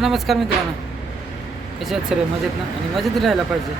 नमस्कार मित्रांनो. कसे आहेत सर्व मजेत ना? आणि मजेत राहायला पाहिजे.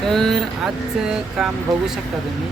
तर आजचं काम बघू शकता तुम्ही.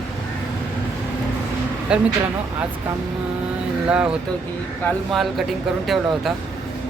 तर मित्रांनो आज कामला होतं की काल माल कटिंग करून ठेवला होता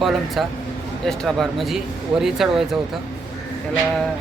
कॉलमचा एक्स्ट्रा बार म्हणजे वरी चढवायचं होतं. त्याला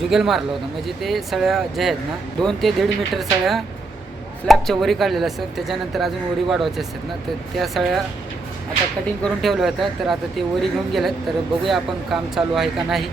जुगेल मारलं होतं. म्हणजे ते सळ्या ज्या आहेत ना दोन ते दीड मीटर सळ्या स्लॅबच्या वरी काढलेल्या असतात. त्याच्यानंतर अजून वरी वाढवायच्या असतात ना. तर त्या सळ्या आता कटिंग करून ठेवलं होतं तर आता ते वरी घेऊन गेलं तर बघूया आपण काम चालू आहे का नाही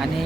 आणि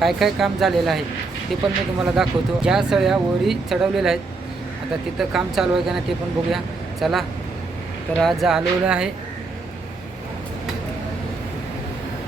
काय काय काम झालेलं आहे ते पण मी तुम्हाला दाखवतो. ज्या सळ्या वरी चढवलेल्या आहेत आता तिथं काम चालू आहे का नाही ते पण बघूया. चला तर आज आलेलं आहे.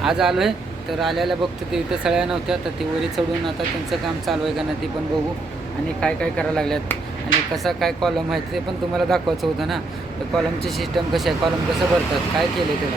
आज आलो आहे तर आल्याला बघतो ते इथं सळ्या नव्हत्या तर ती वरी चढून आता त्यांचं काम चालू आहे का नाही ते पण बघू. आणि काय काय करायला लागल्यात. आणि कसा काय कॉलम आहे ते पण तुम्हाला दाखवायचं होतं ना. तर कॉलमची सिस्टम कशी आहे? कॉलम कसं भरतात? काय केलं आहे त्याला?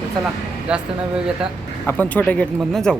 तर चला जास्त न वेळ घेता आपण छोट्या गेटमधनं जाऊ.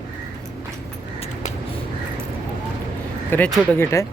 तर हे छोटं गेट आहे.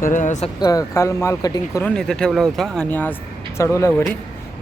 तर सक काल माल कटिंग करून इथं ठेवला होता आणि आज चढवला वरी.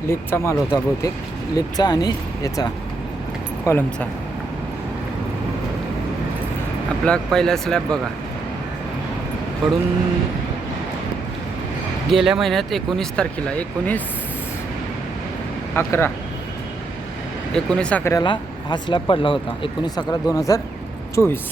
लिपचा माल होता बहुतेक. लिपचा आणि याचा कॉलमचा आपला पहिला स्लॅब बघा. कडून गेल्या महिन्यात एकोणीस तारखेला एकोणीस अकरा एकोणीस अकराला हा स्लॅब पडला होता. एकोणीस अकरा दोन हजार चोवीस.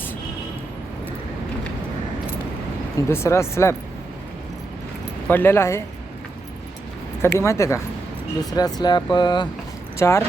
दुसरा स्लॅब पडलेला आहे. कधी माहिती आहे का? दुसरा स्लॅब चार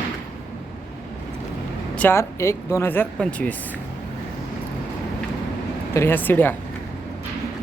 चार एक दोन हजार पंचवीस. तर ह्या सिड्या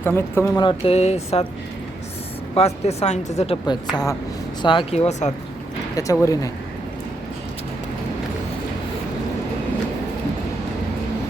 कमीत कमी मला वाटते सात पाच ते सहा इंचाचा टप्पा आहे सहा सहा किंवा सात. त्याच्यावरही नाही.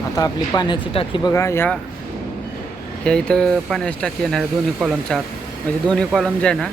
आता आपली पाण्याची टाकी बघा ह्या ह्या इथं पाण्याची टाकी येणार आहे दोन्ही कॉलमच्या आत. म्हणजे दोन्ही कॉलम जे आहे ना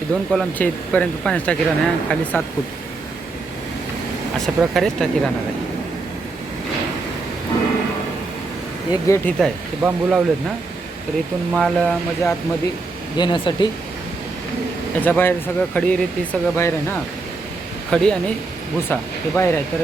ते दोन कॉलमच्या इथपर्यंत पाण्याची टाकी राहणार खाली सात फूट. अशा प्रकारेच टाकी राहणार आहे. एक गेट इथं आहे. ते बांबू लावलेत ना. तर इथून माल म्हणजे आतमध्ये घेण्यासाठी त्याच्या बाहेर सगळं खडी रेती सगळं बाहेर आहे ना? खडी आणि भुसा हे बाहेर आहे. तर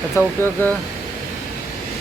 त्याचा उपयोग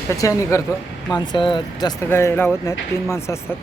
त्याच्याने करतो. माणसं जास्त काय लावत नाहीत. तीन माणसं असतात.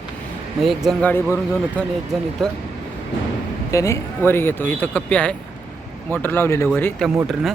मग एक जण गाडी भरून घेऊन येतो आणि एक जण इथं त्याने वरी घेतो. इथं कप्पी आहे. मोटर लावलेली आहे वरी त्या मोटरनं.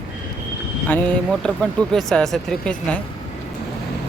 आणि मोटर पण टू फेजचा आहे. असं थ्री फेज नाही.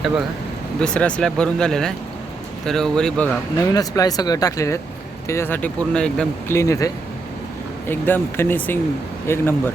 हे बघा. दुसरा स्लॅब भरून झालेला आहे. तर वरी बघा नवीनच प्लाय सगळं टाकलेले आहेत. त्याच्यासाठी पूर्ण एकदम क्लीन येते. एकदम फिनिशिंग एक नंबर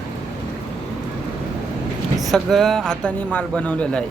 सगळं हाताने माल बनवलेला आहे.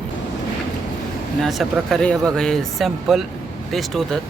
आणि अशा प्रकारे हे बघा हे सॅम्पल टेस्ट होतात.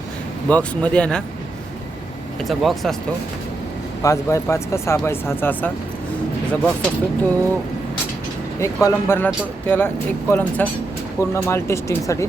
बॉक्समध्ये आहे ना याचा बॉक्स असतो. पाच बाय पाच का सहा बाय सहाचा असा. त्याचा बॉक्स असतो तो एक कॉलम भरला तो त्याला एक कॉलमचा पूर्ण माल टेस्टिंगसाठी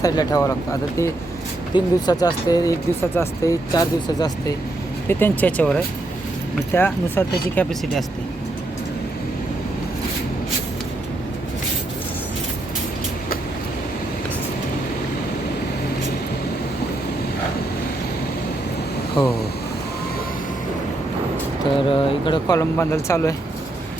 साईडला ठेवावा लागतो. आता ते तीन दिवसाचं असते एक दिवसाचं असते चार दिवसाचं असते ते त्यांच्या याच्यावर आहे. मग त्यानुसार त्याची कॅपॅसिटी असते. हो. तर इकडं कॉलम बांधायला चालू आहे.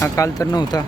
हा काल तर नव्हता.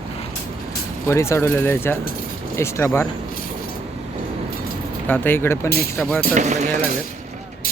वरी चढवलेला याच्या एक्स्ट्रा बार तर आता इकडे पण एक्स्ट्रा बस चढवायला घ्यायला लागेल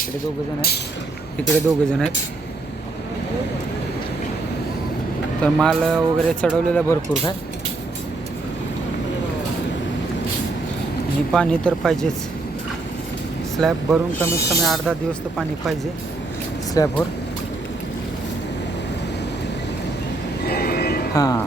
इकडे दोघं जण आहेत. इकडे दोघं जण आहेत. तर माल वगैरे चढवलेला भरपूर काय आणि पाणी तर पाहिजेच. स्लॅब भरून कमीत कमी आठ दहा दिवस तर पाणी पाहिजे स्लॅबवर. हां.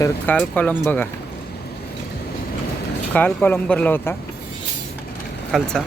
तर काल कॉलम बघा. काल कॉलम भरला होता. खालचा.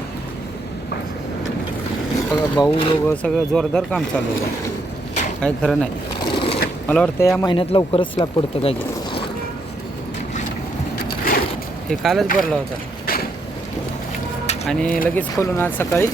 बघा भाऊ लोक सगळं जोरदार काम चालू होतं काही खरं नाही. मला वाटतं या महिन्यात लवकरच स्लॅब पडतं काय हे कालच भरला होता. आणि लगेच खोलून आज सकाळी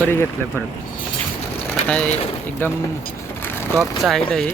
परी घेतलं परत. आता एकदम टॉपचा हाईट आहे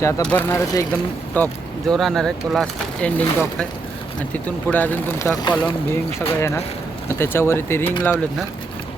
ते आता भरणार आहे ते एकदम टॉप जो राहणार आहे तो लास्ट एंडिंग टॉप आहे. आणि तिथून पुढे अजून तुमचा कॉलम भीम सगळं येणार. मग त्याच्यावरी ते रिंग लावलेत ना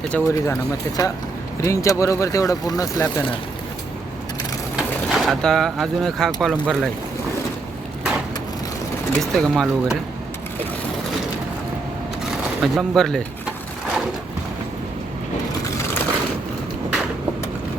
त्याच्यावरी जाणं मग त्याच्या रिंगच्या बरोबर तेवढं पूर्ण स्लॅप येणार. आता अजून एक हा कॉलम भरला आहे दिसतं का माल वगैरे? म्हणजे भरले.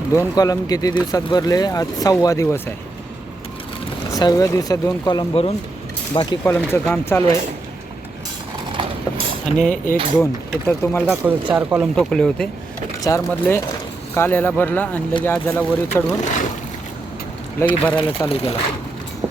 दोन कॉलम किती दिवसात भरले? आज सहावा दिवस आहे. सहाव्या दिवसात दोन कॉलम भरून बाकी कॉलमचं काम चालू आहे. आणि एक दोन हे तर तुम्हाला दाखवलं चार कॉलम ठोकले होते. चारमधले काल याला भरला आणि लगे आज याला वरी चढवून लगे भरायला चालू केला.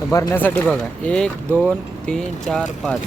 तर भरण्यासाठी बघा एक दोन तीन चार पाच.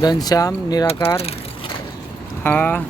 घनश्याम निराकार हा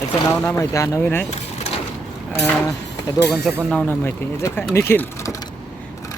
याचं नाव नाही माहिती हा नवीन आहे. या दोघांचं पण नाव नाही माहिती. याचं काय? निखिल.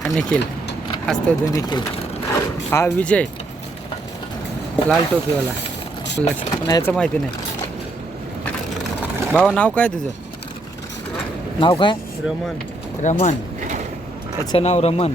हा निखिल. हस्त तो निखिल. हा विजय. लाल टोपीवाला. लक्ष पण ह्याचं माहिती नाही. भाऊ नाव काय तुझं? नाव काय? रमन. रमन. त्याचं नाव रमन.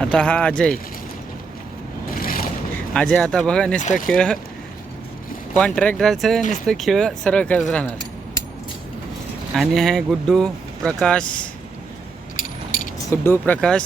आता हा अजय. अजय आता बघा नुसतं खेळ. कॉन्ट्रॅक्टरचं नुसतं खेळ सरळ करत राहणार. आणि हे गुड्डू प्रकाश गुड्डू प्रकाश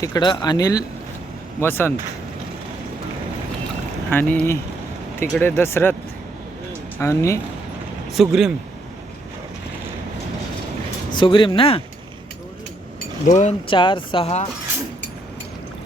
तिकडं अनिल वसंत. आणि तिकडे दशरथ आणि सुग्रीम. सुग्रीम ना? दोन चार सहा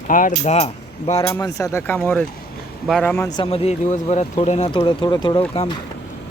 आठ दहा. बारा माणसं आता कामावर आहेत. बारा माणसामध्ये दिवसभरात थोडं ना थोडं थोडं थोडं काम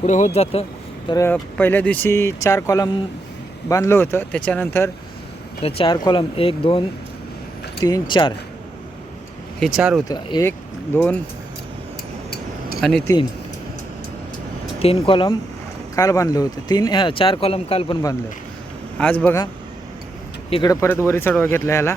पुढे होत जातं. तर पहिल्या दिवशी चार कॉलम बांधलं होतं. त्याच्यानंतर तर चार कॉलम एक दोन तीन चार. हे चार होतं. एक दोन आणि तीन. तीन कॉलम काल बांधलं होतं. तीन ह्या चार कॉलम काल पण बांधलं. आज बघा इकडं परत वरी चढवा घेतला ह्याला.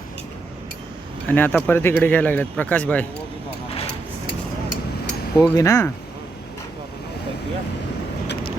आणि आता परत इकडे घ्यायला लागलेत प्रकाशभाई ओ बी ना?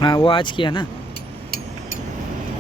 हां वो आज किया ना?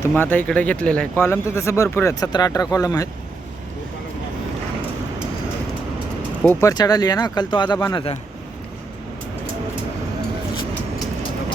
तर मग आता इकडे घेतलेलं आहे. कॉलम तर तसं भरपूर आहेत. सतरा अठरा कॉलम आहेत. ऊपर चढाली आहे ना? कल तो आधा बनाचा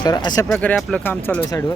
तर अशा प्रकारे आपलं काम चालू आहे साईडवर.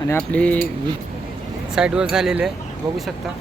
आणि आपली साईडवर झालेलं आहे. बघू शकता.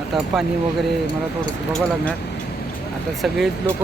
आता पाणी वगैरे मला थोडंसं बघावं लागणार. आता सगळे लोक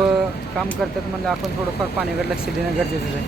काम करतात म्हणजे आपण थोडंफार पाण्याकडे लक्ष देणं गरजेचं आहे.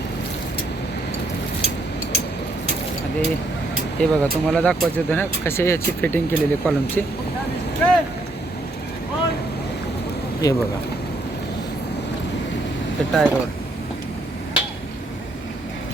आणि हे बघा तुम्हाला दाखवायचं होतं ना कसे याची फिटिंग केलेली कॉलमची हे बघा. ते टायरवर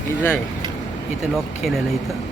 इथं आहे इथं लॉक केलेलं आहे इथं.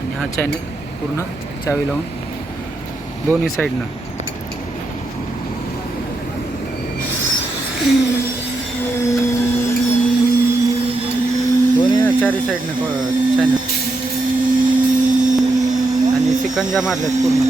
आणि हा चायने पूर्ण चावी लावून दोन्ही साईडनं दोन्ही चारी चारही साईडनं चॅनल शिकंजा मारल्यात पूर्ण.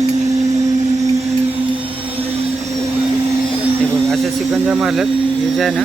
हे बघ अशा शिकंजा मारल्यात. हे जे आहे ना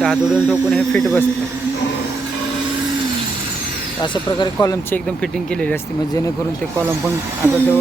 ते हातोडून ठोकून हे फिट बसतं. अशा प्रकारे कॉलमची एकदम फिटिंग केलेली असते. म्हणजे जेणेकरून ते कॉलम पण आता तो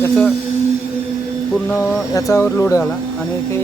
त्याचं पूर्ण याच्यावर लोड आला आणि ते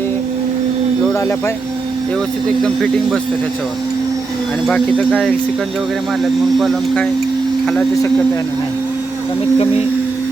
लोड आल्या पाय व्यवस्थित एकदम फिटिंग बसतं त्याच्यावर. आणि बाकी तर काय शिकंजा वगैरे मारल्यात म्हणून कॉलम काय खालायची शक्यता येणार नाही कमीत कमी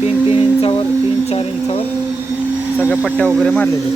तीन तीन इंचावर तीन चार इंचावर सगळ्या पट्ट्या वगैरे मारलेल्या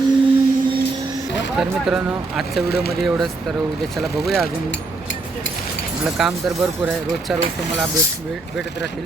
तर मित्रांनो आजच्या व्हिडिओमध्ये एवढंच. तर उद्याच्याला बघूया अजून. आपलं काम तर भरपूर आहे. रोजच्या रोज तुम्हाला भेट भेट भेटत राहतील.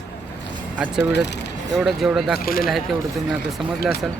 आजच्या व्हिडिओत एवढं जेवढं दाखवलेलं आहे तेवढं तुम्ही आता समजलं असाल.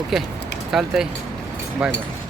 ओके चालतंय. Bye bye.